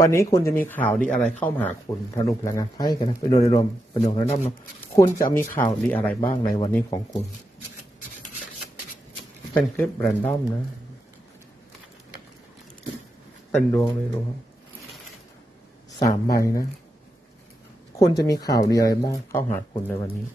วันนี้คุณจะมีข่าวดีอะไรเข้ามาหาคุณถ้าดูพลังงานไพ่กันนะไปโดยรวมเป็นดวงระดับเนาะคุณจะมีข่าวดีอะไรบ้างในวันนี้ของคุณ เป็นคลิปแรนดอมนะ เป็นดวงเลยรวมสามใบนะ คุณจะมีข่าวดีอะไรบ้างเข้าหาคุณในวันนี้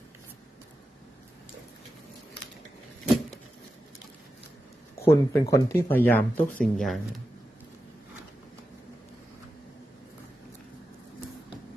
คุณเป็นคนที่พยายามทุกสิ่งอย่าง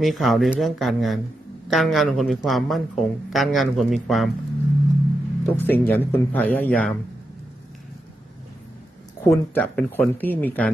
มีข่าวดีเรื่องการงาน การงานของคุณมีความมั่นคง การงานของคุณมีความ ทุกสิ่งอย่างที่คุณพยายาม คุณจะเป็นคนที่มีการ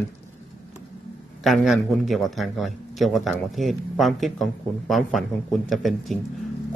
การงานของคุณเกี่ยวกับทางไกลเกี่ยวกับต่างประเทศ ความคิดของคุณ ความฝันของคุณจะเป็นจริง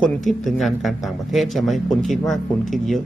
คุณคิดถึงงานการต่างประเทศใช่ไหมคุณคิดว่าคุณคิดเยอะ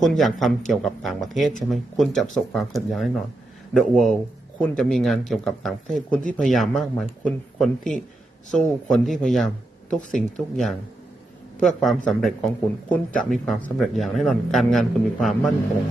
คุณอยากทำเกี่ยวกับต่างประเทศใช่ไหมคุณจะประสบความสำเร็จอย่างแน่นอน The World คุณจะมีงานเกี่ยวกับต่างประเทศ คุณที่พยายามมากมาย คุณคนที่ สู้คนที่พยายามทุกสิ่งทุกอย่าง เพื่อความสำเร็จของคุณ คุณจะมีความสำเร็จอย่างแน่นอน การงานคุณมีความมั่นคง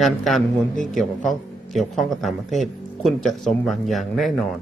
งานการเงินที่เกี่ยวกับข้อเกี่ยวข้องกับต่างประเทศ คุณจะสมหวังอย่างแน่นอน